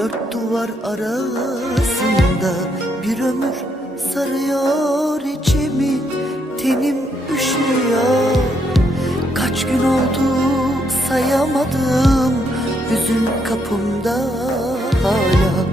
Dört duvar arasında Bir ömür sarıyor içimi. Tenim üşüyor. Kaç gün oldu sayamadım. Hüzün kapımda hala.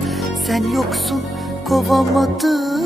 Sen yoksun kovamadım.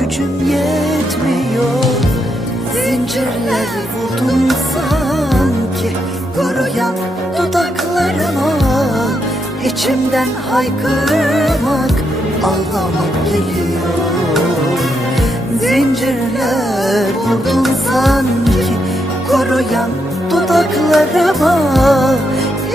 Gücüm yetmiyor. Zincirler vurdun içimden haykırmak Ağlamak geliyor. Zincirler vurdun sanki Kuruyan dudaklarıma.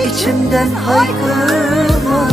İçimden haykırmak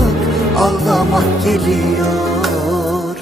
Ağlamak geliyor.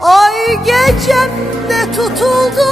Ay gecemde tutuldu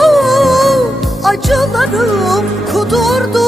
Acılarım kudurdu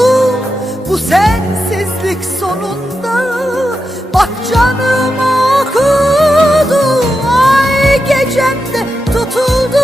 canım okudu Ay gecemde tutuldu.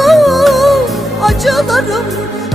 Acılarım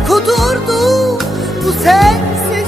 kudurdu. Bu sensizlik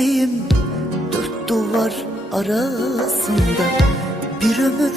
kilitliyim Dört duvar arasında Bir ömür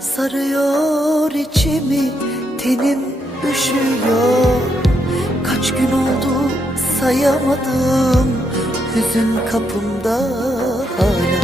sarıyor içimi. Tenim üşüyor. Kaç gün oldu sayamadım. Hüzün kapımda hala.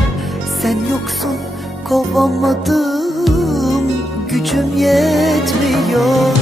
Sen yoksun kovamadım. Gücüm yetmiyor.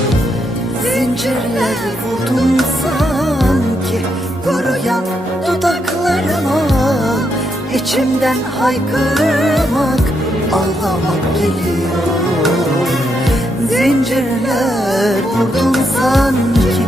Zincirler vurdun sanki Kuruyan dudaklarıma içimden haykırmak Ağlamak geliyor. Zincirler vurdun sanki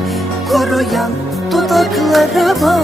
Kuruyan dudaklarıma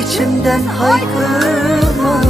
içimden haykırmak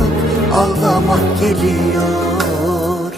Ağlamak geliyor.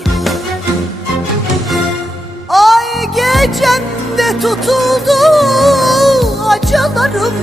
Ay gecemde tutuldu Acılarım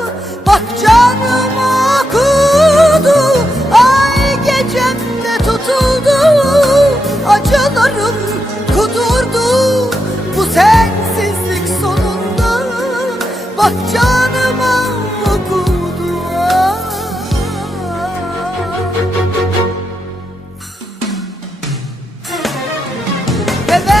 And then